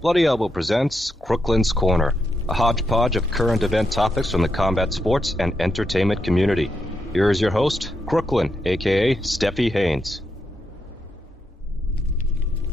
Bloody Elbow presents Crooklyn's Corner, a hodgepodge of current event topics from the combat sports and entertainment community. Here is your host, Crooklyn, aka Stephie Haynes.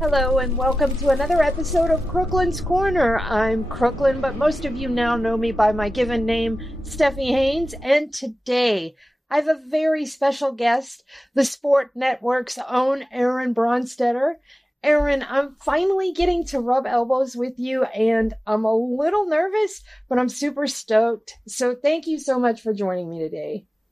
Hello and welcome to another episode of Crooklyn's Corner. I'm Crooklyn, but most of you now know me by my given name, Stephie Haynes, and today I have a very special guest, the Sport Network's own Aaron Bronsteter. Aaron, I'm finally getting to rub elbows with you, and I'm a little nervous, but I'm super stoked. So thank you so much for joining me today.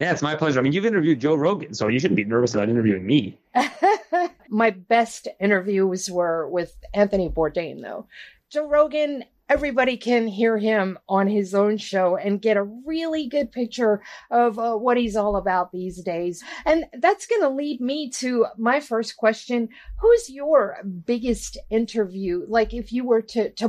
Yeah, it's my pleasure. I mean, you've interviewed Joe Rogan, so you shouldn't be nervous about interviewing me. my best interviews were with Anthony Bourdain, though. Joe Rogan, everybody can hear him on his own show and get a really good picture of uh, what he's all about these days. And that's going to lead me to my first question. Who's your biggest interview? Like if you were to, to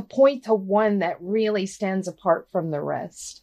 point to one that really stands apart from the rest?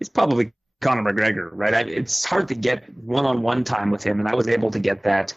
It's probably Conor McGregor, right? I, it's hard to get one-on-one time with him, and I was able to get that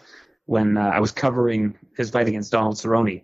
when uh, I was covering his fight against Donald Cerrone.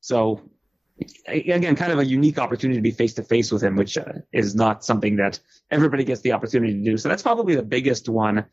So again, kind of a unique opportunity to be face to face with him, which uh, is not something that everybody gets the opportunity to do. So that's probably the biggest one.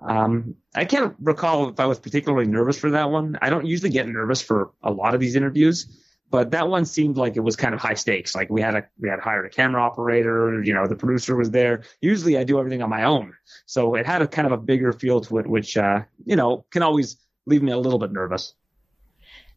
Um, I can't recall if I was particularly nervous for that one. I don't usually get nervous for a lot of these interviews, but that one seemed like it was kind of high stakes. Like we had a we had hired a camera operator, you know, the producer was there. Usually I do everything on my own, so it had a kind of a bigger feel to it, which uh, you know can always leave me a little bit nervous.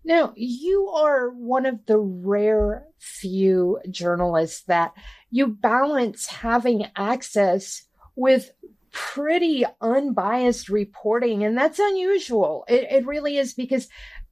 Now, you are one of the rare few journalists that you balance having access with pretty unbiased reporting, and that's unusual. It, it really is because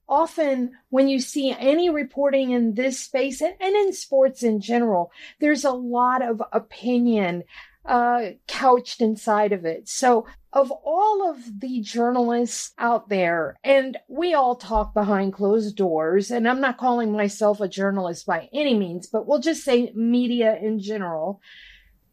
often when you see any reporting in this space and, in sports in general, there's a lot of opinion uh, couched inside of it. So of all of the journalists out there, and we all talk behind closed doors, and I'm not calling myself a journalist by any means, but we'll just say media in general.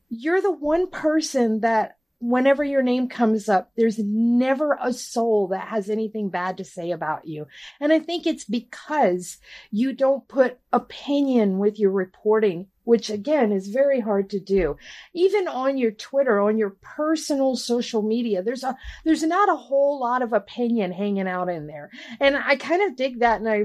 You're the one person that whenever your name comes up, there's never a soul that has anything bad to say about you. And I think it's because you don't put opinion with your reporting which again is very hard to do. Even on your twitter on your personal social media there's a there's not a whole lot of opinion hanging out in there. And i kind of dig that and i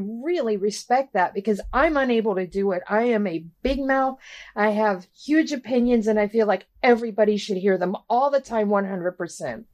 really respect that because i'm unable to do it. I am a big mouth. I have huge opinions and i feel like everybody should hear them all the time 100%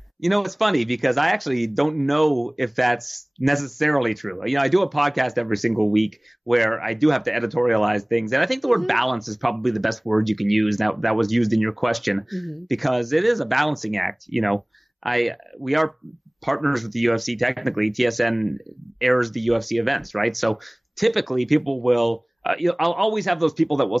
you know, it's funny because I actually don't know if that's necessarily true. You know, I do a podcast every single week where I do have to editorialize things. And I think the word mm-hmm. balance is probably the best word you can use. That that was used in your question mm-hmm. because it is a balancing act. You know, I we are partners with the UFC technically. TSN airs the UFC events, right? So typically people will uh, you know, I'll always have those people that will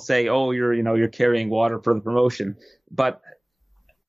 say, "Oh, you're, you know, you're carrying water for the promotion," but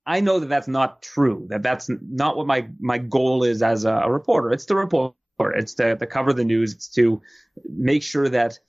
I know that that's not true. That that's not what my my goal is as a, a reporter. It's to report. It's to, to cover the news. It's to make sure that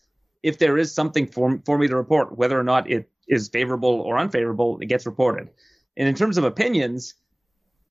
if there is something for for me to report, whether or not it is favorable or unfavorable, it gets reported. And in terms of opinions,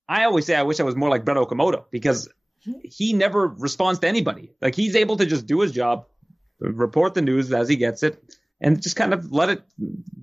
I always say I wish I was more like Brett Okamoto because he never responds to anybody. Like he's able to just do his job, report the news as he gets it, and just kind of let it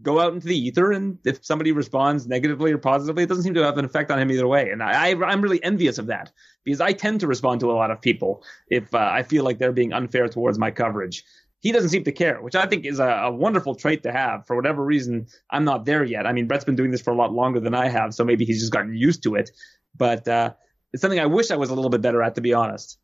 go out into the ether. And if somebody responds negatively or positively, it doesn't seem to have an effect on him either way. And I, am really envious of that because I tend to respond to a lot of people if uh, I feel like they're being unfair towards my coverage. He doesn't seem to care, which I think is a, a, wonderful trait to have. For whatever reason, I'm not there yet. I mean, Brett's been doing this for a lot longer than I have, so maybe he's just gotten used to it. But uh, it's something I wish I was a little bit better at, to be honest.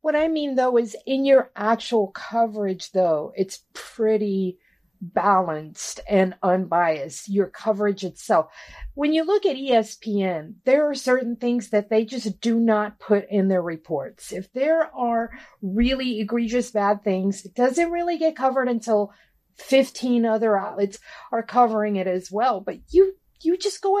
What I mean, though, is in your actual coverage, though, it's pretty balanced and unbiased, your coverage itself. When you look at ESPN, there are certain things that they just do not put in their reports. If there are really egregious bad things, it doesn't really get covered until 15 other outlets are covering it as well. But you you just go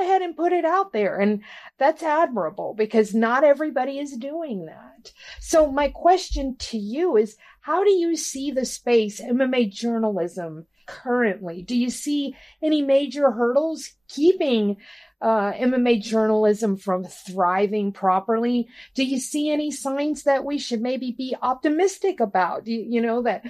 ahead and put it out there. And that's admirable because not everybody is doing that. So my question to you is how do you see the space MMA journalism currently? Do you see any major hurdles keeping uh, MMA journalism from thriving properly? Do you see any signs that we should maybe be optimistic about? You, you know that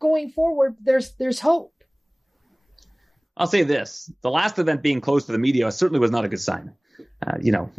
going forward, there's there's hope. I'll say this: the last event being closed to the media certainly was not a good sign. Uh, you know,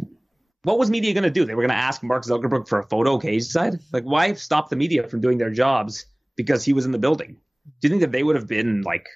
what was media going to do? They were going to ask Mark Zuckerberg for a photo cage side. Like, why stop the media from doing their jobs because he was in the building? Do you think that they would have been like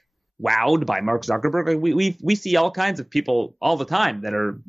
wowed by Mark Zuckerberg? We we we see all kinds of people all the time that are,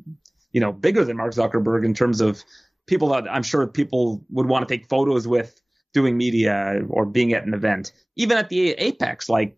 you know, bigger than Mark Zuckerberg in terms of people that I'm sure people would want to take photos with doing media or being at an event. Even at the Apex, like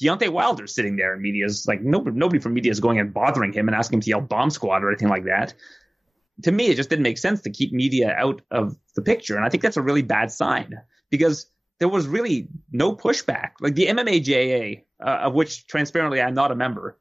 Deontay Wilder sitting there in media is like nobody, nobody from media is going and bothering him and asking him to yell bomb squad or anything like that. To me, it just didn't make sense to keep media out of the picture. And I think that's a really bad sign because there was really no pushback. Like the MMAJA, uh, of which transparently I'm not a member,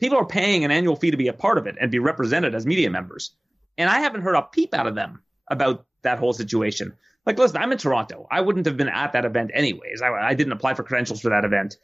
people are paying an annual fee to be a part of it and be represented as media members. And I haven't heard a peep out of them about that whole situation. Like, listen, I'm in Toronto. I wouldn't have been at that event anyways. I, I didn't apply for credentials for that event.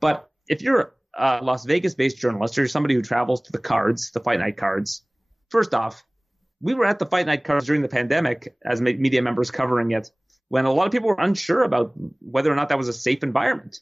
But if you're a Las Vegas based journalist or somebody who travels to the cards, the fight night cards, first off, we were at the fight night cards during the pandemic as media members covering it when a lot of people were unsure about whether or not that was a safe environment.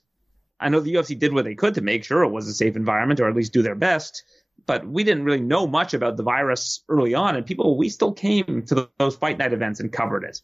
I know the UFC did what they could to make sure it was a safe environment or at least do their best, but we didn't really know much about the virus early on. And people, we still came to those fight night events and covered it.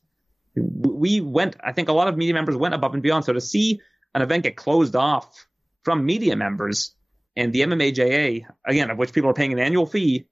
We went, I think a lot of media members went above and beyond. So to see an event get closed off from media members and the MMAJA, again, of which people are paying an annual fee,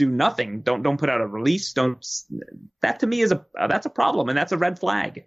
do nothing. Don't don't put out a release. Don't. That to me is a uh, that's a problem, and that's a red flag.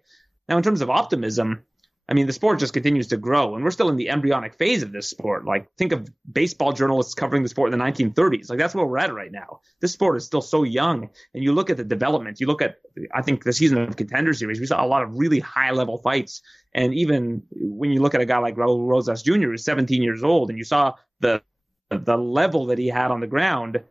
Now, in terms of optimism, I mean, the sport just continues to grow, and we're still in the embryonic phase of this sport. Like, think of baseball journalists covering the sport in the 1930s. Like, that's where we're at right now. This sport is still so young, and you look at the development. You look at, I think, the season of Contender Series. We saw a lot of really high level fights, and even when you look at a guy like Raul Rosas Jr., who's 17 years old, and you saw the the level that he had on the ground.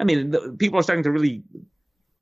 I mean, the, people are starting to really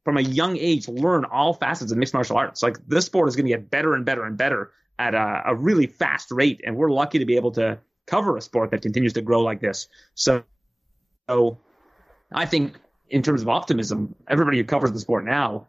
from a young age learn all facets of mixed martial arts. Like this sport is going to get better and better and better at a, a really fast rate, and we're lucky to be able to cover a sport that continues to grow like this. So, so I think in terms of optimism, everybody who covers the sport now,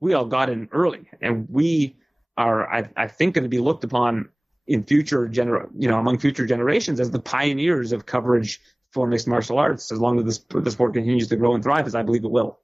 we all got in early, and we are, I, I think, going to be looked upon in future gener, you know, among future generations as the pioneers of coverage for mixed martial arts. As long as this, the sport continues to grow and thrive, as I believe it will.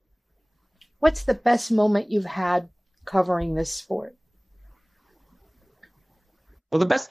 What's the best moment you've had covering this sport? Well, the best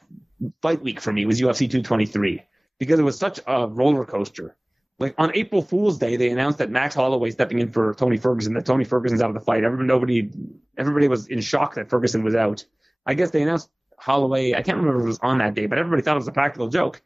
fight week for me was UFC 223 because it was such a roller coaster. Like on April Fool's Day, they announced that Max Holloway stepping in for Tony Ferguson, that Tony Ferguson's out of the fight. Everybody, nobody, everybody was in shock that Ferguson was out. I guess they announced Holloway. I can't remember if it was on that day, but everybody thought it was a practical joke.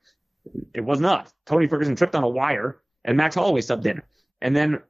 It was not. Tony Ferguson tripped on a wire, and Max Holloway subbed in. And then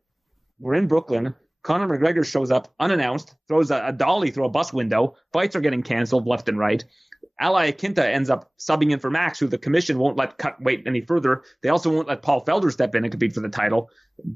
we're in Brooklyn. Conor McGregor shows up unannounced, throws a, a dolly through a bus window. Fights are getting canceled left and right. Al Iaquinta ends up subbing in for Max, who the commission won't let cut weight any further. They also won't let Paul Felder step in and compete for the title.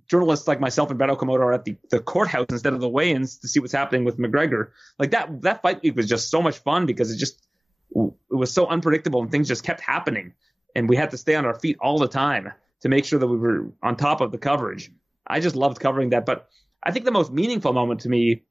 Journalists like myself and Brett Okamoto are at the, the courthouse instead of the weigh-ins to see what's happening with McGregor. Like that that fight week was just so much fun because it just it was so unpredictable and things just kept happening, and we had to stay on our feet all the time to make sure that we were on top of the coverage. I just loved covering that, but I think the most meaningful moment to me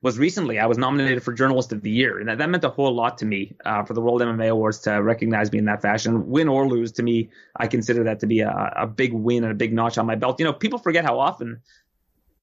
was recently I was nominated for Journalist of the Year, and that, that meant a whole lot to me uh, for the World MMA Awards to recognize me in that fashion. Win or lose, to me, I consider that to be a, a big win and a big notch on my belt. You know, people forget how often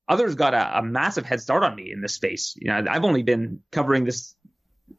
others got a, a massive head start on me in this space. You know, I've only been covering this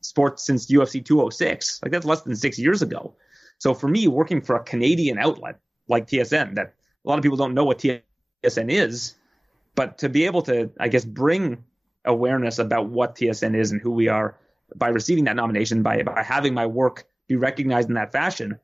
sport since UFC 206. Like that's less than six years ago. So for me, working for a Canadian outlet like TSN, that a lot of people don't know what TSN is, but to be able to, I guess, bring awareness about what TSN is and who we are by receiving that nomination, by by having my work be recognized in that fashion.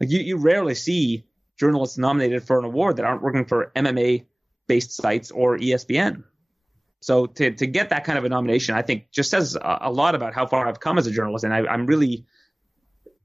Like you, you rarely see journalists nominated for an award that aren't working for MMA based sites or ESPN. So to to get that kind of a nomination, I think just says a, a lot about how far I've come as a journalist, and I, I'm really,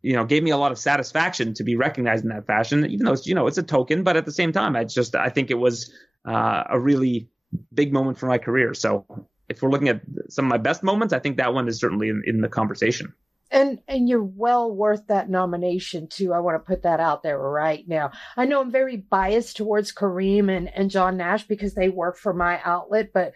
you know, gave me a lot of satisfaction to be recognized in that fashion. Even though it's you know it's a token, but at the same time, I just I think it was uh, a really big moment for my career. So if we're looking at some of my best moments, I think that one is certainly in, in the conversation. and and you're well worth that nomination too. I want to put that out there right now. I know I'm very biased towards Karim and, and John Nash because they work for my outlet, but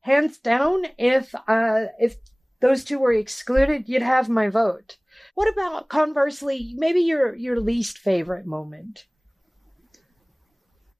hands down, if uh if those two were excluded, you'd have my vote. What about conversely, maybe your your least favorite moment?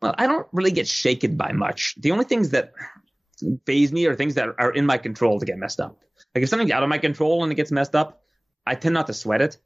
Well, I don't really get shaken by much. The only things that faze me are things that are in my control to get messed up. Like if something's out of my control and it gets messed up, I tend not to sweat it.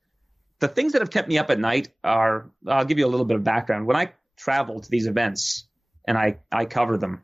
The things that have kept me up at night are I'll give you a little bit of background. When I travel to these events and I, I cover them,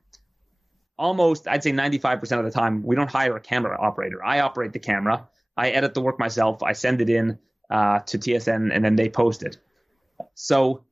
almost I'd say 95% of the time we don't hire a camera operator. I operate the camera. I edit the work myself. I send it in uh, to TSN and then they post it. So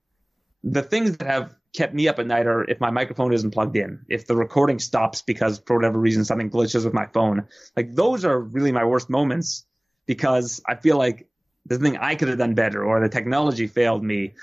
the things that have kept me up at night are if my microphone isn't plugged in, if the recording stops because for whatever reason something glitches with my phone. Like those are really my worst moments because I feel like there's nothing I could have done better or the technology failed me.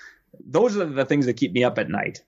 Those are the things that keep me up at night.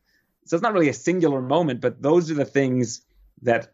So it's not really a singular moment, but those are the things that,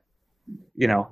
you know,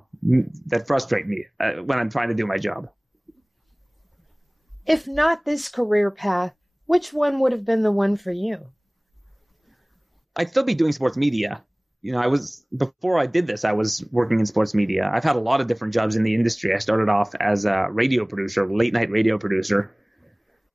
that frustrate me uh, when I'm trying to do my job. If not this career path, which one would have been the one for you? I'd still be doing sports media, you know, I was before I did this, I was working in sports media. I've had a lot of different jobs in the industry. I started off as a radio producer, late night radio producer,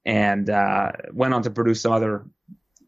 and uh, went on to produce some other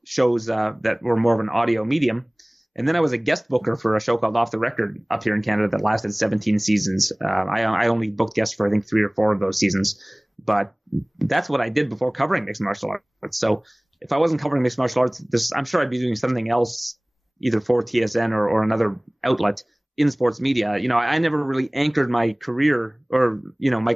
shows uh, that were more of an audio medium. And then I was a guest booker for a show called Off the Record up here in Canada that lasted 17 seasons. Uh, I, I only booked guests for I think three or four of those seasons, but that's what I did before covering mixed martial arts. So if I wasn't covering mixed martial arts, this, I'm sure I'd be doing something else either for TSN or, or another outlet in sports media. You know, I, I never really anchored my career or, you know, my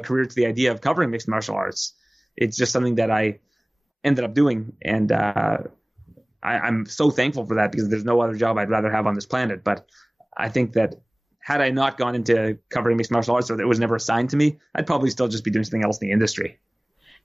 career to the idea of covering mixed martial arts. It's just something that I ended up doing. And, uh, I, am so thankful for that because there's no other job I'd rather have on this planet. But I think that had I not gone into covering mixed martial arts or that was never assigned to me, I'd probably still just be doing something else in the industry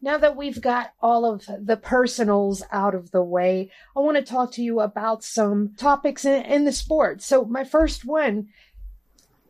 now that we've got all of the personals out of the way, I want to talk to you about some topics in, in, the sport. So, my first one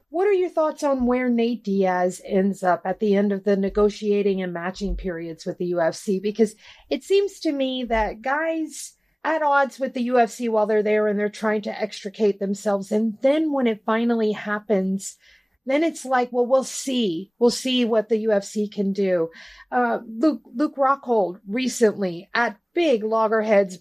what are your thoughts on where Nate Diaz ends up at the end of the negotiating and matching periods with the UFC? Because it seems to me that guys at odds with the UFC while they're there and they're trying to extricate themselves. And then when it finally happens, then it's like, well, we'll see. We'll see what the UFC can do. Uh, Luke Luke Rockhold recently at big loggerheads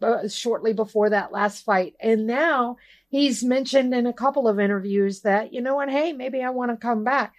uh, shortly before that last fight, and now he's mentioned in a couple of interviews that you know what, hey, maybe I want to come back.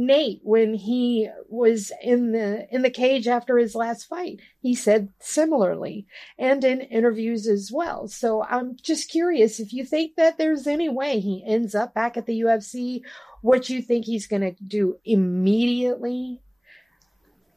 Nate, when he was in the in the cage after his last fight, he said similarly, and in interviews as well. So I'm just curious if you think that there's any way he ends up back at the UFC, what you think he's going to do immediately.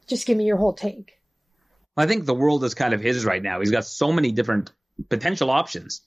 Just give me your whole take. I think the world is kind of his right now. He's got so many different potential options.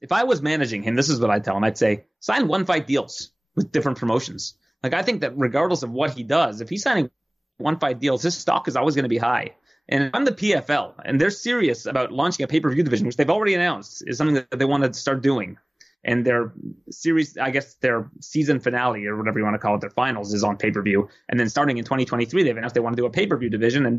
If I was managing him, this is what I'd tell him. I'd say sign one fight deals with different promotions. Like I think that regardless of what he does, if he's signing one fight deals, his stock is always going to be high. And I'm the PFL, and they're serious about launching a pay per view division, which they've already announced is something that they want to start doing and their series, I guess their season finale or whatever you want to call it, their finals is on pay per view. And then starting in 2023, they've announced they want to do a pay per view division and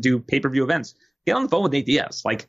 do pay per view events. Get on the phone with Diaz. Like,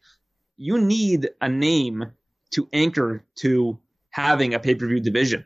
you need a name to anchor to having a pay per view division.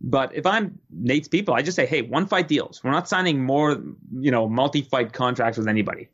But if I'm Nate's people, I just say, hey, one fight deals. We're not signing more, you know, multi fight contracts with anybody.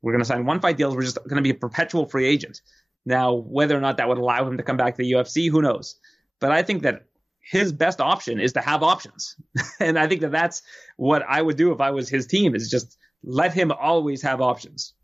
We're going to sign one fight deals. We're just going to be a perpetual free agent. Now, whether or not that would allow him to come back to the UFC, who knows? But I think that his best option is to have options. and I think that that's what I would do if I was his team is just let him always have options.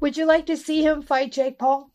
Would you like to see him fight Jake Paul?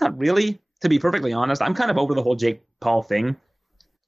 Not really, to be perfectly honest. I'm kind of over the whole Jake Paul thing.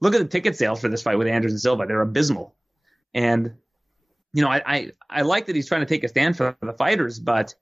Look at the ticket sales for this fight with Anderson Silva. They're abysmal. And, you know, I, I, I like that he's trying to take a stand for the fighters, but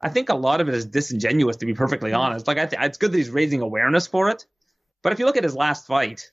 I think a lot of it is disingenuous, to be perfectly mm. honest. Like, I th- it's good that he's raising awareness for it. But if you look at his last fight,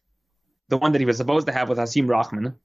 the one that he was supposed to have with Hasim Rahman,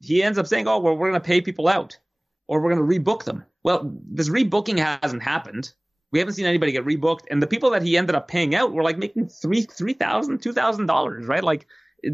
he ends up saying, "Oh, well, we're going to pay people out, or we're going to rebook them." Well, this rebooking hasn't happened. We haven't seen anybody get rebooked, and the people that he ended up paying out were like making three, three thousand, two thousand dollars, right? Like,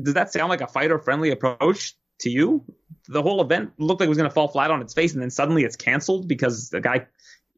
does that sound like a fighter-friendly approach to you? The whole event looked like it was going to fall flat on its face, and then suddenly it's canceled because the guy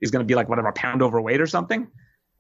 is going to be like whatever a pound overweight or something.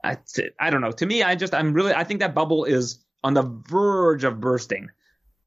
I, I don't know. To me, I just I'm really I think that bubble is on the verge of bursting.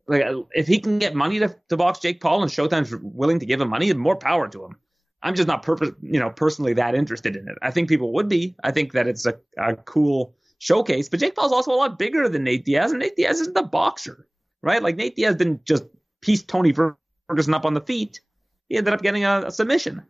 Like if he can get money to, to box Jake Paul and Showtime's willing to give him money, more power to him. I'm just not purpose, you know, personally that interested in it. I think people would be. I think that it's a, a cool showcase, but Jake Paul's also a lot bigger than Nate Diaz, and Nate Diaz isn't a boxer, right? Like Nate Diaz didn't just piece Tony Ferguson up on the feet. He ended up getting a, a submission.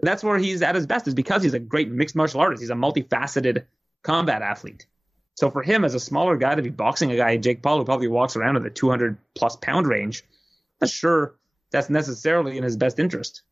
That's where he's at his best, is because he's a great mixed martial artist. He's a multifaceted combat athlete. So for him as a smaller guy to be boxing a guy, Jake Paul, who probably walks around in the 200 plus pound range, I'm not sure that's necessarily in his best interest.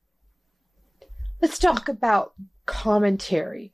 Let's talk about commentary.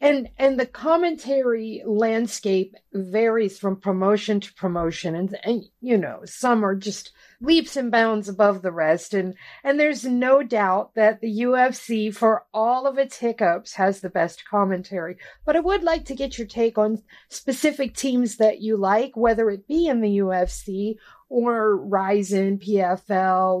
And and the commentary landscape varies from promotion to promotion and and you know, some are just leaps and bounds above the rest and and there's no doubt that the UFC for all of its hiccups has the best commentary. But I would like to get your take on specific teams that you like whether it be in the UFC or Rizin, PFL,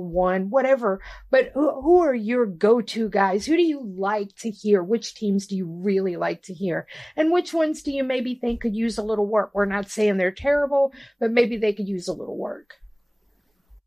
One, whatever. But who, who are your go-to guys? Who do you like to hear? Which teams do you really like to hear? And which ones do you maybe think could use a little work? We're not saying they're terrible, but maybe they could use a little work.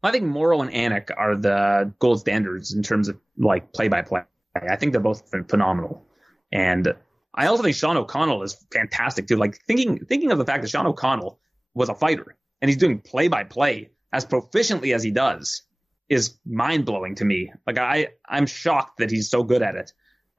I think Mauro and Anik are the gold standards in terms of like play-by-play. I think they're both phenomenal, and I also think Sean O'Connell is fantastic too. Like thinking thinking of the fact that Sean O'Connell was a fighter and he's doing play by play as proficiently as he does is mind blowing to me. Like I, I'm shocked that he's so good at it.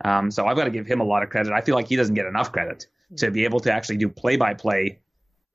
Um, so I've got to give him a lot of credit. I feel like he doesn't get enough credit to be able to actually do play by play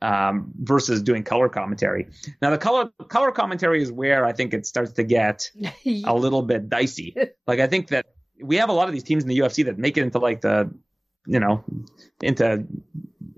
versus doing color commentary. Now the color color commentary is where I think it starts to get a little bit dicey. Like I think that we have a lot of these teams in the UFC that make it into like the, you know, into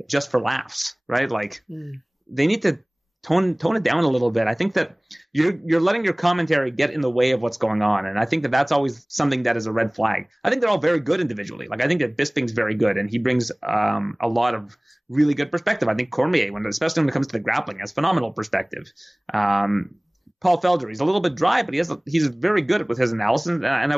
just for laughs, right? Like mm. they need to tone tone it down a little bit. I think that you're you're letting your commentary get in the way of what's going on, and I think that that's always something that is a red flag. I think they're all very good individually. Like I think that Bisping's very good, and he brings um, a lot of really good perspective. I think Cormier, when especially when it comes to the grappling, has phenomenal perspective. Um, Paul Felder, he's a little bit dry, but he has he's very good with his analysis, and I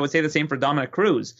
would say the same for Dominick Cruz.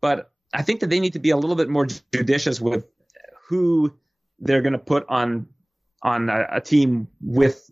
But I think that they need to be a little bit more judicious with who they're going to put on on a, a team with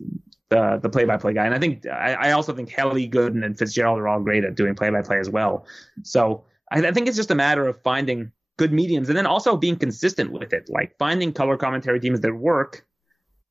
the the play by play guy. And I think I, I, also think Hellie, Gooden, and Fitzgerald are all great at doing play by play as well. So I, I, think it's just a matter of finding good mediums and then also being consistent with it, like finding color commentary teams that work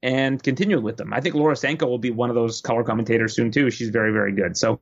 and continue with them. I think Laura Sanko will be one of those color commentators soon too. She's very very good. So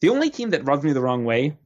the only team that rubs me the wrong way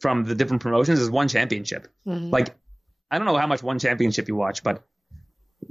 from the different promotions is one championship. Mm-hmm. Like I don't know how much one championship you watch, but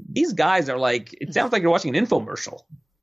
these guys are like, it sounds like you're watching an infomercial.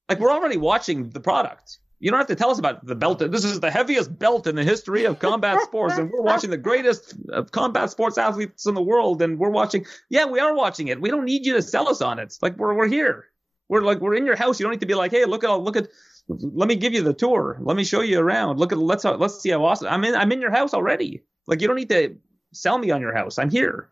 Like we're already watching the product. You don't have to tell us about the belt. This is the heaviest belt in the history of combat sports, and we're watching the greatest of combat sports athletes in the world, and we're watching. Yeah, we are watching it. We don't need you to sell us on it. Like we're we're here. We're like we're in your house. You don't need to be like, hey, look at look at. Let me give you the tour. Let me show you around. Look at let's let's see how awesome. I'm in I'm in your house already. Like you don't need to sell me on your house. I'm here.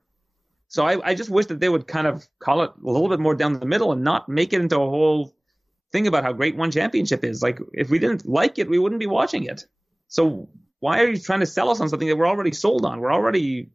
So I, I just wish that they would kind of call it a little bit more down the middle and not make it into a whole thing about how great one championship is. Like if we didn't like it, we wouldn't be watching it. So why are you trying to sell us on something that we're already sold on? We're already,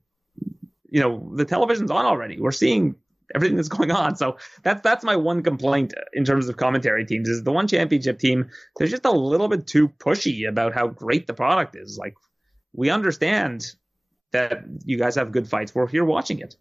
you know, the television's on already. We're seeing everything that's going on. So that's that's my one complaint in terms of commentary teams is the one championship team. They're just a little bit too pushy about how great the product is. Like we understand that you guys have good fights. We're here watching it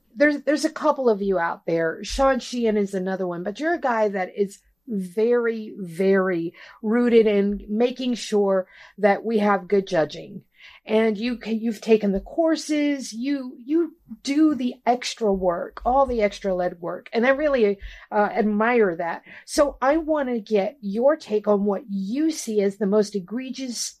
there's there's a couple of you out there. Sean Sheehan is another one, but you're a guy that is very, very rooted in making sure that we have good judging. And you you've taken the courses, you you do the extra work, all the extra lead work, and I really uh, admire that. So I want to get your take on what you see as the most egregious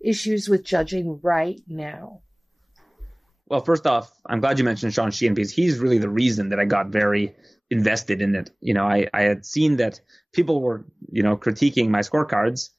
issues with judging right now. Well, first off, I'm glad you mentioned Sean Sheehan because he's really the reason that I got very invested in it. You know, I, I had seen that people were, you know, critiquing my scorecards.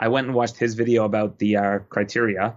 I went and watched his video about the uh, criteria,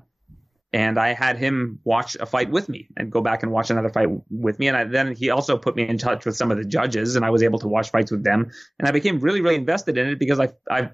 and I had him watch a fight with me and go back and watch another fight with me. And I, then he also put me in touch with some of the judges, and I was able to watch fights with them. And I became really, really invested in it because I I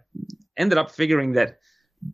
ended up figuring that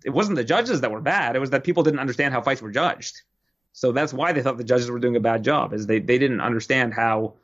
it wasn't the judges that were bad; it was that people didn't understand how fights were judged. So that's why they thought the judges were doing a bad job, is they they didn't understand how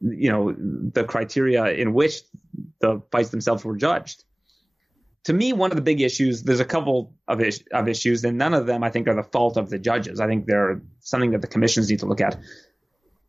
you know the criteria in which the fights themselves were judged to me, one of the big issues, there's a couple of, is, of issues, and none of them I think are the fault of the judges. I think they're something that the commissions need to look at.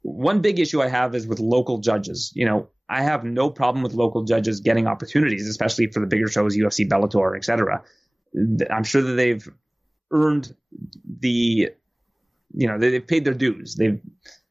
One big issue I have is with local judges. You know, I have no problem with local judges getting opportunities, especially for the bigger shows, UFC, Bellator, etc. I'm sure that they've earned the, you know, they've paid their dues. They've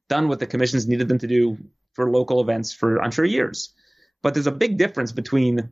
done what the commissions needed them to do for local events for, I'm sure, years. But there's a big difference between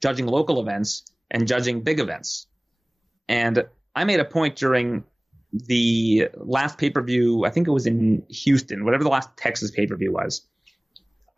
judging local events and judging big events. And I made a point during the last pay per view, I think it was in Houston, whatever the last Texas pay per view was.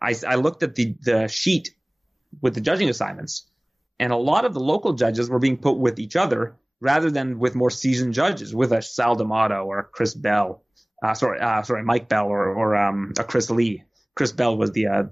I, I looked at the, the sheet with the judging assignments, and a lot of the local judges were being put with each other rather than with more seasoned judges, with a Sal D'Amato or a Chris Bell, uh, sorry, uh, sorry, Mike Bell or, or um, a Chris Lee. Chris Bell was the uh,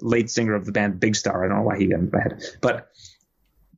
lead singer of the band Big Star. I don't know why he got into my head, but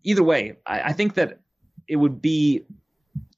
either way, I, I think that it would be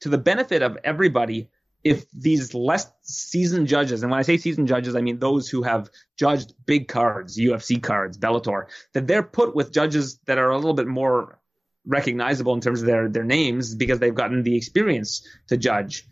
to the benefit of everybody if these less seasoned judges, and when I say seasoned judges, I mean those who have judged big cards, UFC cards, Bellator, that they're put with judges that are a little bit more recognizable in terms of their their names because they've gotten the experience to judge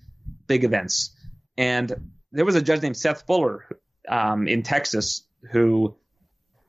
big events. And there was a judge named Seth Fuller um, in Texas who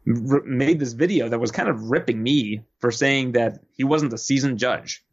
r- made this video that was kind of ripping me for saying that he wasn't a seasoned judge.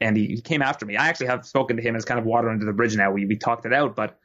And he, he came after me. I actually have spoken to him as kind of water under the bridge now. We, we talked it out, but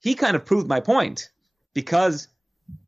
he kind of proved my point because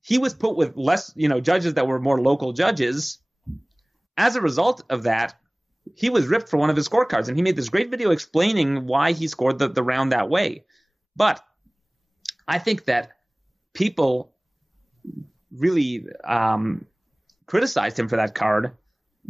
he was put with less, you know, judges that were more local judges. As a result of that, he was ripped for one of his scorecards, and he made this great video explaining why he scored the, the round that way. But I think that people really um, criticized him for that card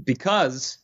because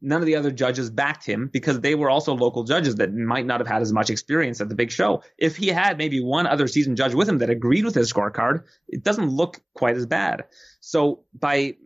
none of the other judges backed him because they were also local judges that might not have had as much experience at the big show. If he had maybe one other seasoned judge with him that agreed with his scorecard, it doesn't look quite as bad. So by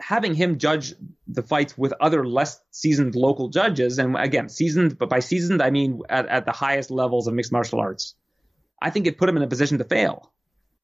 having him judge the fights with other less seasoned local judges, and again, seasoned, but by seasoned, I mean at, at the highest levels of mixed martial arts, I think it put him in a position to fail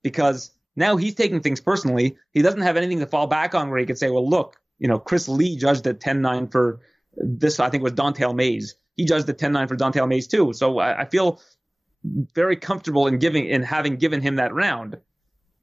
because now he's taking things personally. He doesn't have anything to fall back on where he could say, well, look, you know, Chris Lee judged at 10-9 for this, I think was Don'Tale Mayes. He judged at 10-9 for Don'Tale Mayes too. So I, I feel very comfortable in giving, in having given him that round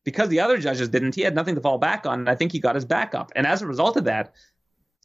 because the other judges didn't. He had nothing to fall back on. And I think he got his back up. And as a result of that,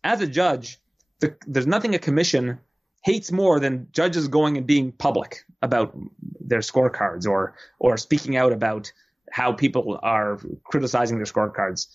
as a judge, the, there's nothing a commission hates more than judges going and being public about their scorecards or or speaking out about how people are criticizing their scorecards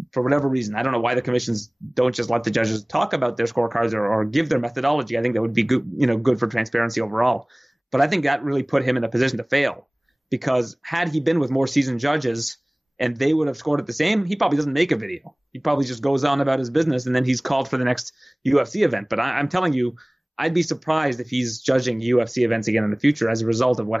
for whatever reason. I don't know why the commissions don't just let the judges talk about their scorecards or, or give their methodology. I think that would be good, you know, good for transparency overall. But I think that really put him in a position to fail because had he been with more seasoned judges and they would have scored it the same, he probably doesn't make a video. He probably just goes on about his business and then he's called for the next UFC event. But I, I'm telling you, I'd be surprised if he's judging UFC events again in the future as a result of what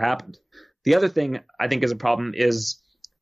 happened. The other thing I think is a problem is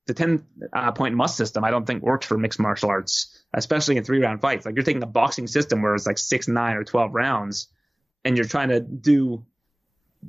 the 10 uh, point must system, I don't think works for mixed martial arts, especially in three round fights. Like you're taking a boxing system where it's like six, nine, or 12 rounds, and you're trying to do,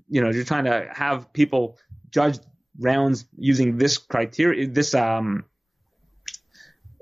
you know, you're trying to have people judge rounds using this criteria, this, um,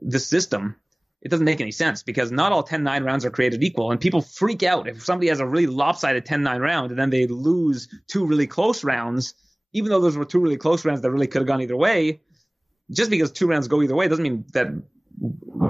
this system. It doesn't make any sense because not all 10 9 rounds are created equal, and people freak out if somebody has a really lopsided 10 9 round and then they lose two really close rounds even though those were two really close rounds that really could have gone either way, just because two rounds go either way doesn't mean that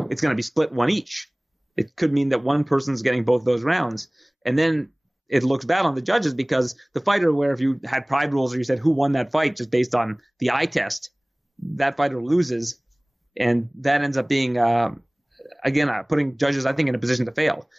it's going to be split one each. It could mean that one person's getting both those rounds. And then it looks bad on the judges because the fighter, where if you had pride rules or you said who won that fight just based on the eye test, that fighter loses. And that ends up being, uh, again, uh, putting judges, I think, in a position to fail.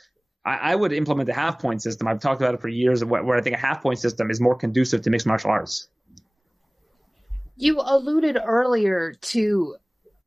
I, I, would implement the half point system. I've talked about it for years, where, where I think a half point system is more conducive to mixed martial arts. You alluded earlier to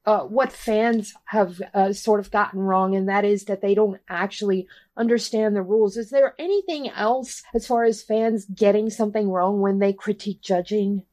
uh, what fans have uh, sort of gotten wrong, and that is that they don't actually understand the rules. Is there anything else as far as fans getting something wrong when they critique judging?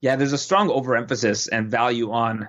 Yeah, there's a strong overemphasis and value on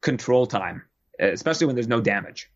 control time, especially when there's no damage.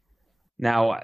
Now,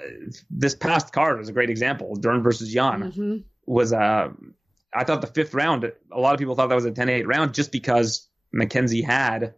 this past card was a great example. Dern versus Yan mm-hmm. was a. Uh, I thought the fifth round. A lot of people thought that was a 10-8 round just because Mackenzie had,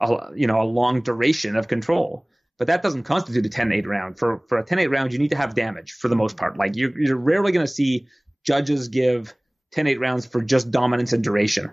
a, you know, a long duration of control. But that doesn't constitute a 10-8 round. For for a 10-8 round, you need to have damage for the most part. Like you're you're rarely going to see judges give 10-8 rounds for just dominance and duration.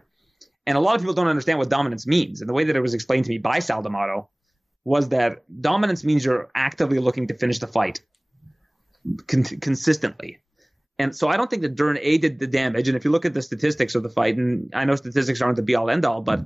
And a lot of people don't understand what dominance means. And the way that it was explained to me by Sal D'Amato was that dominance means you're actively looking to finish the fight con- consistently. And so I don't think that Dern A did the damage. And if you look at the statistics of the fight, and I know statistics aren't the be all end all, but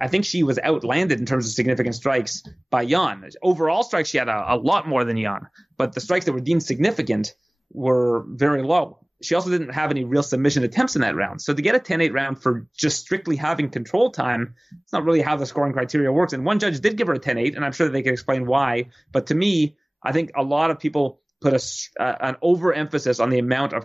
I think she was outlanded in terms of significant strikes by Yan. Overall strikes, she had a, a lot more than Yan, but the strikes that were deemed significant were very low she also didn't have any real submission attempts in that round. So to get a 10-8 round for just strictly having control time, it's not really how the scoring criteria works. And one judge did give her a 10-8, and I'm sure they can explain why. But to me, I think a lot of people put a, uh, an overemphasis on the amount of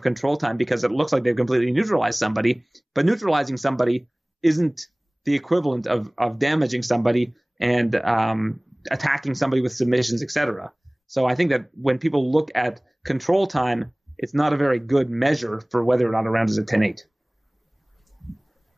control time because it looks like they've completely neutralized somebody. But neutralizing somebody isn't the equivalent of of damaging somebody and um, attacking somebody with submissions, etc. So I think that when people look at control time it's not a very good measure for whether or not a round is a 10 8.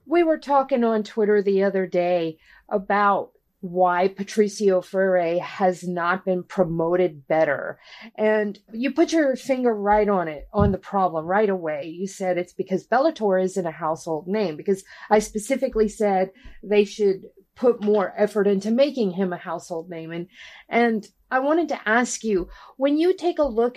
We were talking on Twitter the other day about why Patricio Freire has not been promoted better. And you put your finger right on it, on the problem right away. You said it's because Bellator isn't a household name, because I specifically said they should put more effort into making him a household name. And, and I wanted to ask you, when you take a look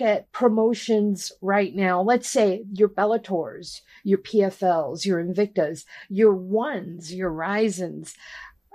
at promotions right now, let's say your Bellators, your PFLs, your Invictas, your ones, your Rizins,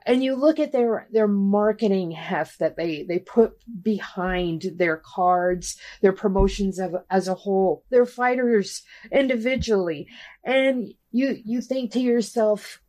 and you look at their their marketing heft that they they put behind their cards their promotions of, as a whole their fighters individually and you you think to yourself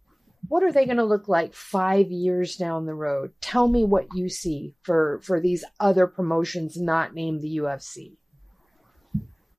what are they going to look like five years down the road? Tell me what you see for for these other promotions not named the UFC.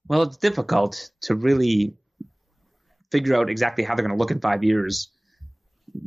Well, it's difficult to really figure out exactly how they're going to look in five years.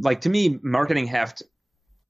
Like to me, marketing heft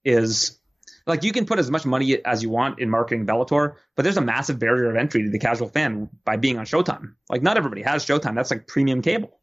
is like you can put as much money as you want in marketing Bellator, but there's a massive barrier of entry to the casual fan by being on Showtime. Like not everybody has Showtime. That's like premium cable.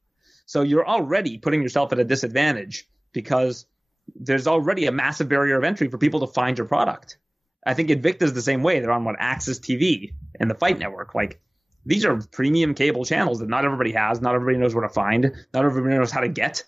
So you're already putting yourself at a disadvantage because there's already a massive barrier of entry for people to find your product. I think Invicta is the same way. They're on what AXS TV and the Fight Network. Like these are premium cable channels that not everybody has, not everybody knows where to find, not everybody knows how to get.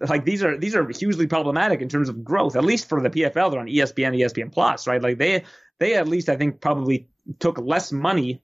Like these are these are hugely problematic in terms of growth. At least for the PFL, they're on ESPN, ESPN Plus, right? Like they they at least I think probably took less money,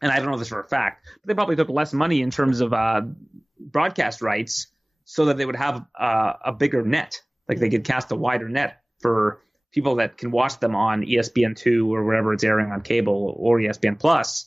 and I don't know this for a fact, but they probably took less money in terms of uh, broadcast rights so that they would have uh, a bigger net, like they could cast a wider net for people that can watch them on ESPN2 or wherever it's airing on cable or ESPN Plus.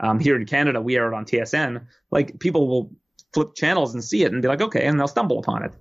Um, here in Canada, we air it on TSN. Like people will flip channels and see it and be like, okay, and they'll stumble upon it.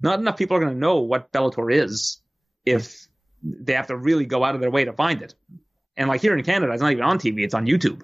Not enough people are going to know what Bellator is if they have to really go out of their way to find it. And like here in Canada, it's not even on TV; it's on YouTube.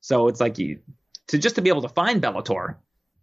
So it's like you, to just to be able to find Bellator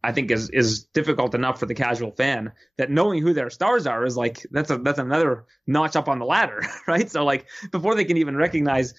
I think is is difficult enough for the casual fan that knowing who their stars are is like that's a that's another notch up on the ladder, right? So like before they can even recognize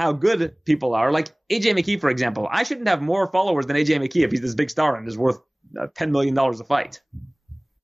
how good people are, like AJ McKee, for example, I shouldn't have more followers than AJ McKee if he's this big star and is worth uh, ten million dollars a fight.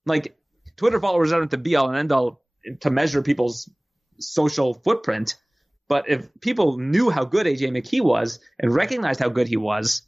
Like Twitter followers aren't the be all and end all to measure people's social footprint, but if people knew how good AJ McKee was and recognized how good he was,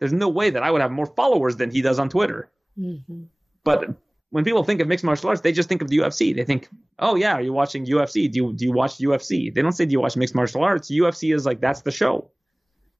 there's no way that I would have more followers than he does on Twitter. Mm-hmm. But when people think of mixed martial arts, they just think of the UFC. They think, oh yeah, are you watching UFC? Do you do you watch UFC? They don't say do you watch mixed martial arts. UFC is like that's the show.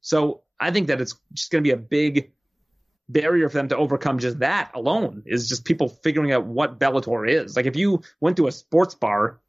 So I think that it's just going to be a big barrier for them to overcome just that alone is just people figuring out what Bellator is. Like if you went to a sports bar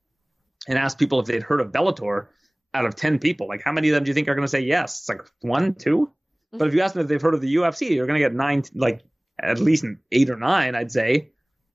and asked people if they'd heard of Bellator, out of 10 people, like how many of them do you think are going to say yes? It's like one, two? But if you ask them if they've heard of the UFC, you're going to get nine, like at least eight or nine, I'd say,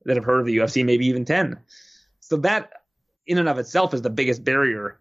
that have heard of the UFC, maybe even 10. So that in and of itself is the biggest barrier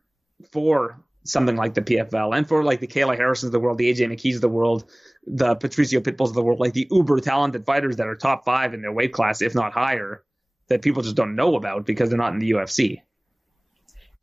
for something like the PFL and for like the Kayla Harrisons of the world, the AJ McKees of the world, the Patricio Pitbulls of the world, like the uber talented fighters that are top five in their weight class, if not higher, that people just don't know about because they're not in the UFC.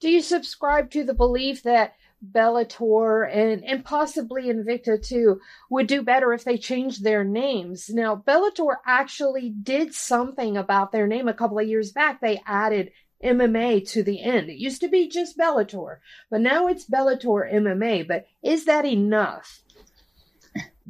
Do you subscribe to the belief that Bellator and, and possibly Invicta too would do better if they changed their names? Now, Bellator actually did something about their name a couple of years back. They added MMA to the end. It used to be just Bellator, but now it's Bellator MMA. But is that enough?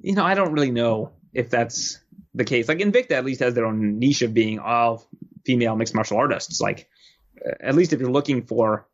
You know, I don't really know if that's the case. Like Invicta at least has their own niche of being all female mixed martial artists. Like, uh, at least if you're looking for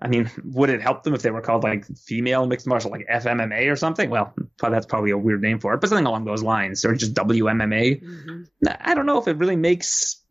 I mean, would it help them if they were called like female mixed martial, like FMMA or something? Well, that's probably a weird name for it, but something along those lines, or just WMMA. Mm-hmm. I don't know if it really makes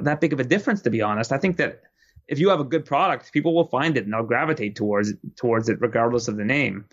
that big of a difference, to be honest. I think that if you have a good product, people will find it and they'll gravitate towards towards it, regardless of the name.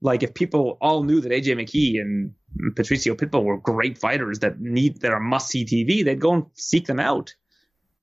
Like if people all knew that AJ McKee and Patricio Pitbull were great fighters that need that are must see TV, they'd go and seek them out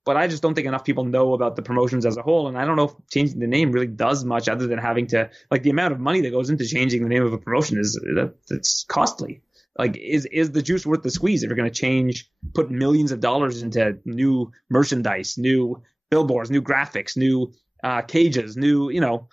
but I just don't think enough people know about the promotions as a whole. And I don't know if changing the name really does much other than having to like the amount of money that goes into changing the name of a promotion is that it's costly. Like is is the juice worth the squeeze if you're going to change, put millions of dollars into new merchandise, new billboards, new graphics, new uh, cages, new you know,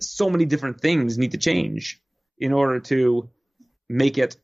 so many different things need to change in order to make it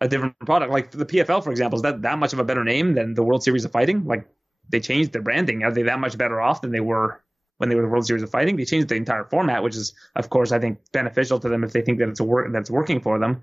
a different product. Like the PFL, for example, is that that much of a better name than the World Series of Fighting? Like they changed their branding. Are they that much better off than they were when they were the World Series of Fighting? They changed the entire format, which is, of course, I think beneficial to them if they think that it's a work that's working for them.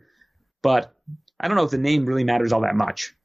But I don't know if the name really matters all that much.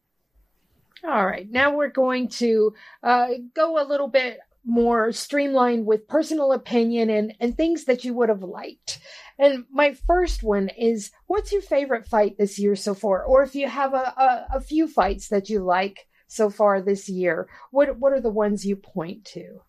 All right, now we're going to uh, go a little bit more streamlined with personal opinion and, and things that you would have liked. And my first one is what's your favorite fight this year so far? Or if you have a, a, a few fights that you like so far this year. What what are the ones you point to?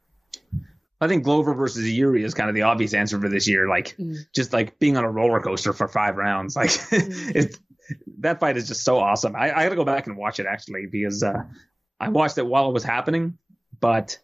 I think Glover versus Jiri is kind of the obvious answer for this year. Like mm. just like being on a roller coaster for five rounds. Like mm. that fight is just so awesome. I, I got to go back and watch it actually because uh, I watched it while it was happening, but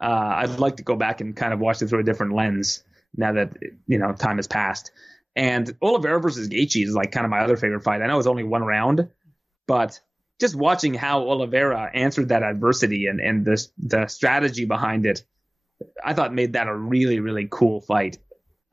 uh, I'd like to go back and kind of watch it through a different lens now that you know time has passed. And Oliveira versus Gaethje is like kind of my other favorite fight. I know it's only one round, but just watching how Oliveira answered that adversity and, and the, the strategy behind it, I thought made that a really, really cool fight.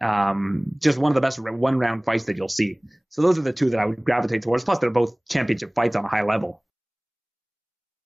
Um, just one of the best one round fights that you'll see. So those are the two that I would gravitate towards. Plus, they're both championship fights on a high level.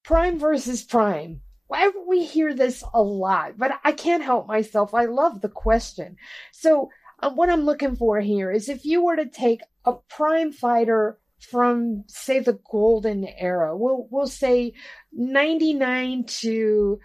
Prime versus Prime. Why we hear this a lot, but I can't help myself. I love the question. So, uh, what I'm looking for here is if you were to take a prime fighter from say the golden era. We'll we'll say 99 to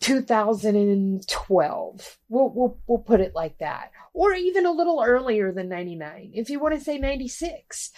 2012. We'll we'll we'll put it like that. Or even a little earlier than 99 if you want to say 96.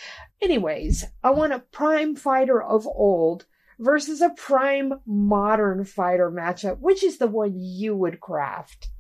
Anyways, I want a prime fighter of old versus a prime modern fighter matchup. Which is the one you would craft?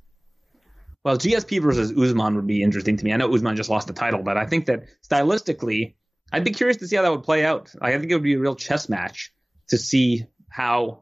Well, GSP versus Usman would be interesting to me. I know Usman just lost the title, but I think that stylistically, I'd be curious to see how that would play out. I think it would be a real chess match to see how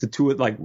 the two like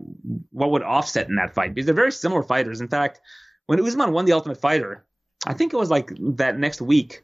what would offset in that fight because they're very similar fighters. In fact, when Usman won the Ultimate Fighter, I think it was like that next week.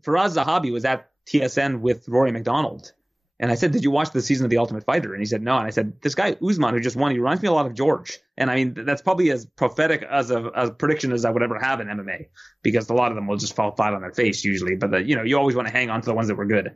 Firas Zahabi was at TSN with Rory MacDonald, and I said, "Did you watch the season of The Ultimate Fighter?" And he said, "No." And I said, "This guy Usman, who just won, he reminds me a lot of George." And I mean, that's probably as prophetic as a, a prediction as I would ever have in MMA, because a lot of them will just fall flat on their face usually. But the, you know, you always want to hang on to the ones that were good.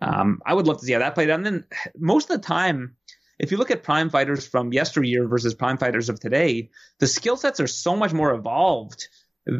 Um, I would love to see how that played out. And then most of the time, if you look at prime fighters from yesteryear versus prime fighters of today, the skill sets are so much more evolved,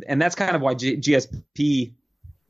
and that's kind of why G- GSP,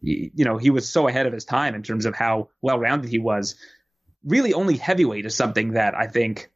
you know, he was so ahead of his time in terms of how well rounded he was really only heavyweight is something that I think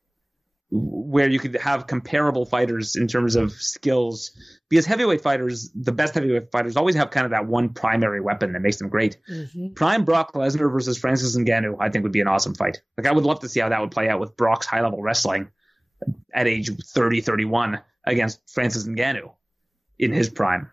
where you could have comparable fighters in terms of skills because heavyweight fighters the best heavyweight fighters always have kind of that one primary weapon that makes them great. Mm-hmm. prime brock lesnar versus francis ngannou i think would be an awesome fight. Like i would love to see how that would play out with brock's high level wrestling at age 30 31 against francis ngannou in his prime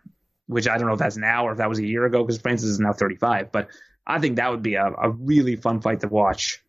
which i don't know if that's now or if that was a year ago because francis is now 35 but i think that would be a, a really fun fight to watch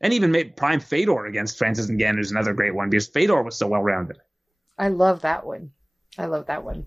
and even made Prime Fedor against Francis Ngannou is another great one because Fedor was so well rounded. I love that one. I love that one.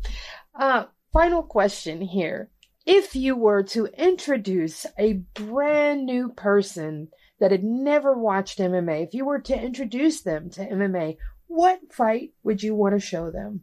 Uh, final question here. If you were to introduce a brand new person that had never watched MMA, if you were to introduce them to MMA, what fight would you want to show them?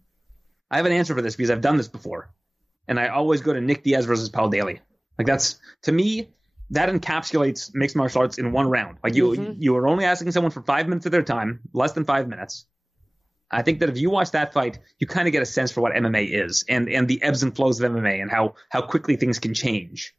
I have an answer for this because I've done this before. And I always go to Nick Diaz versus Paul Daley. Like that's to me, that encapsulates mixed martial arts in one round. Like you mm-hmm. you are only asking someone for five minutes of their time, less than five minutes. I think that if you watch that fight, you kind of get a sense for what MMA is and and the ebbs and flows of MMA and how how quickly things can change.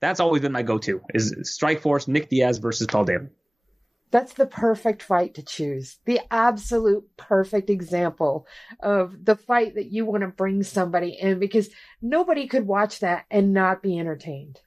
That's always been my go-to is Strikeforce Nick Diaz versus Paul Daley. That's the perfect fight to choose. The absolute perfect example of the fight that you want to bring somebody in because nobody could watch that and not be entertained.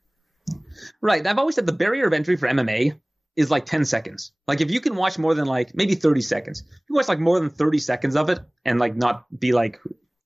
Right. I've always said the barrier of entry for MMA is like 10 seconds. Like if you can watch more than like maybe 30 seconds, if you watch like more than 30 seconds of it and like not be like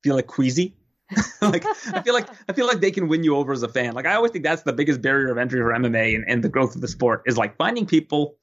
feel like queasy. like I feel like I feel like they can win you over as a fan. Like I always think that's the biggest barrier of entry for MMA and, and the growth of the sport is like finding people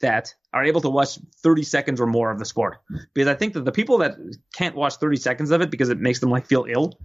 that are able to watch 30 seconds or more of the sport. Because I think that the people that can't watch 30 seconds of it because it makes them like feel ill,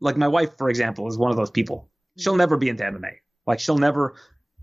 like my wife, for example, is one of those people. She'll never be into MMA. Like she'll never.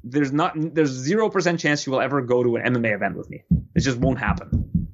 There's not. There's zero percent chance she will ever go to an MMA event with me. It just won't happen.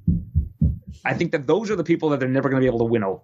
I think that those are the people that they're never going to be able to win over.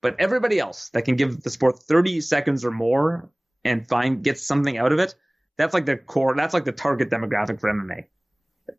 But everybody else that can give the sport 30 seconds or more and find get something out of it, that's like the core. That's like the target demographic for MMA.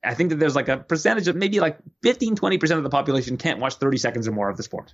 I think that there's like a percentage of maybe like 15, 20% of the population can't watch 30 seconds or more of the sport.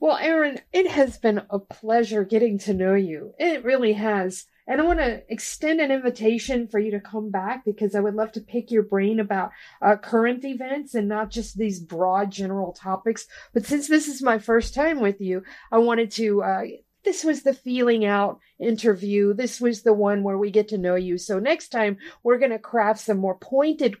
Well, Aaron, it has been a pleasure getting to know you. It really has. And I want to extend an invitation for you to come back because I would love to pick your brain about uh, current events and not just these broad general topics. But since this is my first time with you, I wanted to uh, this was the feeling out interview. This was the one where we get to know you. So next time we're going to craft some more pointed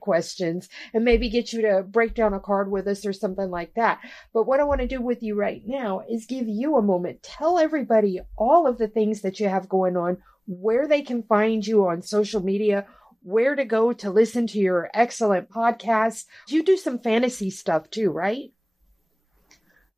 questions and maybe get you to break down a card with us or something like that. But what I want to do with you right now is give you a moment. Tell everybody all of the things that you have going on, where they can find you on social media, where to go to listen to your excellent podcasts. You do some fantasy stuff too, right?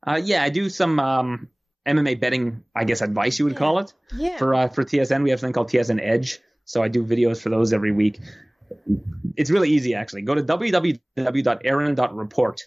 Uh, yeah, I do some um, MMA betting, I guess, advice you would yeah. call it. Yeah. For uh, for TSN, we have something called TSN Edge. So I do videos for those every week. It's really easy, actually. Go to www.aaron.report,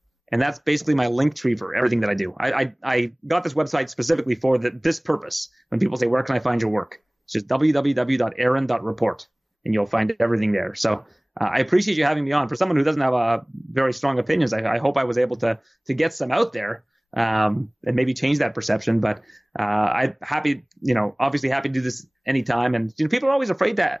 and that's basically my link tree for everything that I do. I I, I got this website specifically for the, this purpose. When people say, "Where can I find your work?" It's just www.aaron.report, and you'll find everything there. So uh, I appreciate you having me on. For someone who doesn't have uh, very strong opinions, I, I hope I was able to to get some out there um, and maybe change that perception. But uh, I'm happy, you know, obviously happy to do this anytime. And you know, people are always afraid to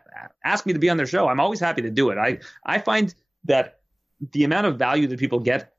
ask me to be on their show. I'm always happy to do it. I I find that the amount of value that people get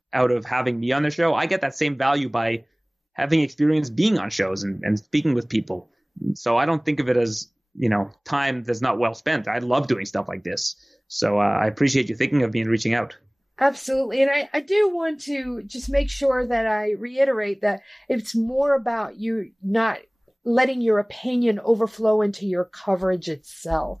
out of having me on their show, I get that same value by having experience being on shows and, and speaking with people. So I don't think of it as you know time that's not well spent. I love doing stuff like this. So uh, I appreciate you thinking of me and reaching out. Absolutely. And I, I do want to just make sure that I reiterate that it's more about you not letting your opinion overflow into your coverage itself.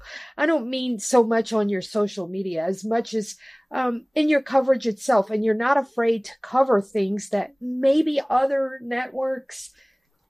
I don't mean so much on your social media as much as um, in your coverage itself. And you're not afraid to cover things that maybe other networks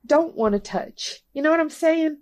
don't want to touch. You know what I'm saying?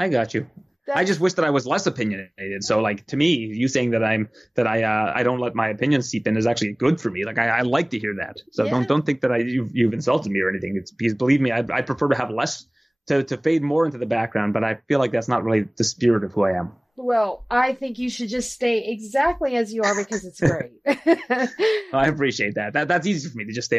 I got you. I just wish that I was less opinionated. So like to me, you saying that I'm that I uh, I don't let my opinions seep in is actually good for me. Like I, I like to hear that. So yeah. don't don't think that I you've, you've insulted me or anything. It's because believe me, I I prefer to have less to to fade more into the background. But I feel like that's not really the spirit of who I am. Well, I think you should just stay exactly as you are because it's great. I appreciate that. That that's easy for me to just stay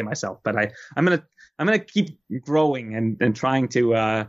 myself. But I I'm gonna I'm gonna keep growing and and trying to. uh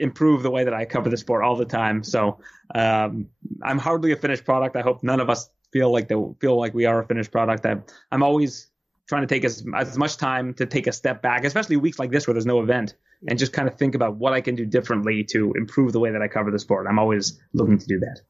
improve the way that I cover the sport all the time. So um, I'm hardly a finished product. I hope none of us feel like they feel like we are a finished product. I, I'm always trying to take as, as much time to take a step back, especially weeks like this where there's no event, and just kind of think about what I can do differently to improve the way that I cover the sport. I'm always looking to do that.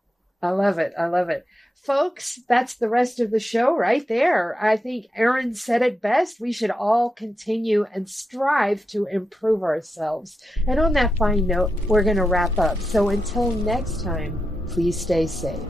I love it. I love it. Folks, that's the rest of the show right there. I think Aaron said it best. We should all continue and strive to improve ourselves. And on that fine note, we're going to wrap up. So until next time, please stay safe.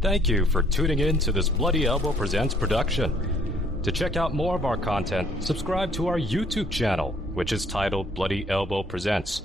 Thank you for tuning in to this Bloody Elbow Presents production. To check out more of our content, subscribe to our YouTube channel, which is titled Bloody Elbow Presents.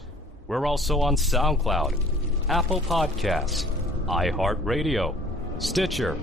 We're also on SoundCloud, Apple Podcasts, iHeartRadio, Stitcher,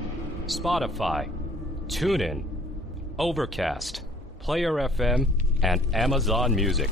Spotify, TuneIn, Overcast, Player FM, and Amazon Music.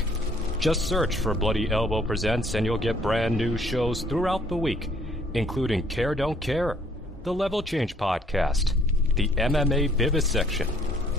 Just search for Bloody Elbow Presents and you'll get brand new shows throughout the week, including Care Don't Care, the Level Change Podcast, the MMA Vivisection,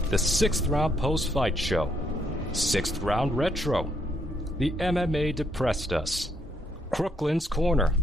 the Sixth Round Post Fight Show, Sixth Round Retro, the MMA Depressed Us, Crooklyn's Corner,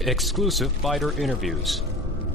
exclusive fighter interviews,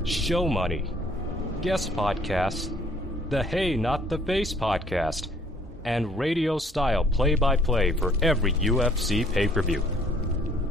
show money, guest podcasts, the Hey Not the Face podcast, and radio style play by play for every UFC pay per view.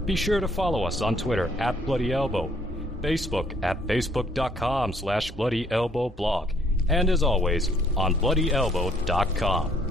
Be sure to follow us on Twitter at Bloody Elbow, Facebook at facebook.com slash Bloody Elbow blog, and as always, on bloodyelbow.com.